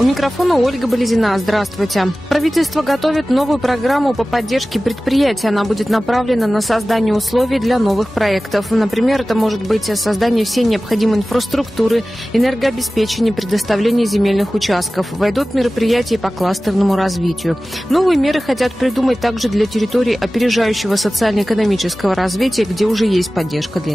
У микрофона Ольга Болезина. Здравствуйте. Правительство готовит новую программу по поддержке предприятий. Она будет направлена на создание условий для новых проектов. Например, это может быть создание всей необходимой инфраструктуры, энергообеспечение, предоставление земельных участков. Войдут мероприятия по кластерному развитию. Новые меры хотят придумать также для территорий опережающего социально-экономического развития, где уже есть поддержка для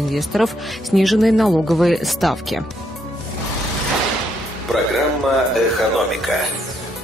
инвесторов, сниженные налоговые ставки. Программа «Экономика».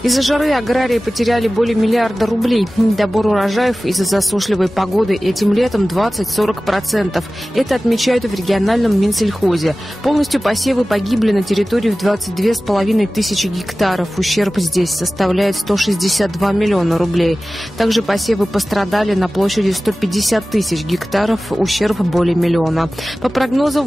Из-за жары аграрии потеряли более миллиарда рублей. Недобор урожаев из-за засушливой погоды этим летом 20-40%. Это отмечают в региональном Минсельхозе. Полностью посевы погибли на территории в 22,5 тысячи гектаров. Ущерб здесь составляет 162 миллиона рублей. Также посевы пострадали на площади 150 тысяч гектаров. Ущерб более миллиона. По прогнозам,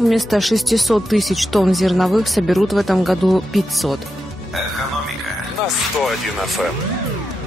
вместо 600 тысяч тонн зерновых соберут в этом году 500. Экономика на 101 FM.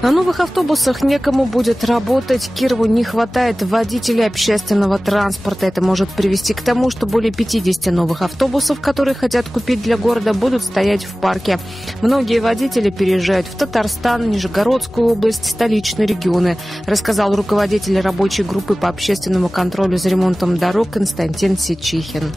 На новых автобусах некому будет работать. Кирову не хватает водителей общественного транспорта. Это может привести к тому, что более 50 новых автобусов, которые хотят купить для города, будут стоять в парке. Многие водители переезжают в Татарстан, Нижегородскую область, столичные регионы, рассказал руководитель рабочей группы по общественному контролю за ремонтом дорог Константин Сичихин.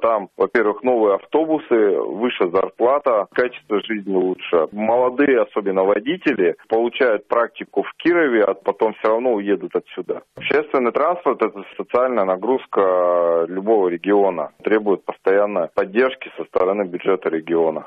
Там, во-первых, новые автобусы, выше зарплата, качество жизни лучше. Молодые, особенно водители, получают практику в Кирове, а потом все равно уедут отсюда. Общественный транспорт – это социальная нагрузка любого региона. Требует постоянной поддержки со стороны бюджета региона.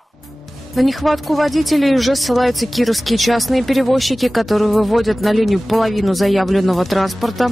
На нехватку водителей уже ссылаются кировские частные перевозчики, которые выводят на линию половину заявленного транспорта.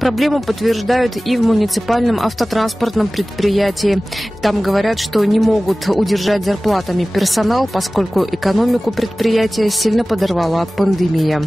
Проблему подтверждают и в муниципальном автотранспортном предприятии. Там говорят, что не могут удержать зарплатами персонал, поскольку экономику предприятия сильно подорвала пандемия.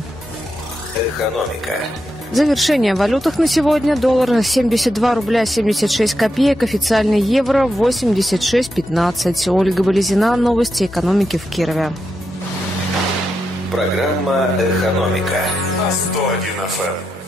Экономика. Завершение в валютах на сегодня. Доллар 72 рубля 76 копеек. Официальный евро 86,15. Ольга Болезина. Новости экономики в Кирове. Программа «Экономика». На 101 FM.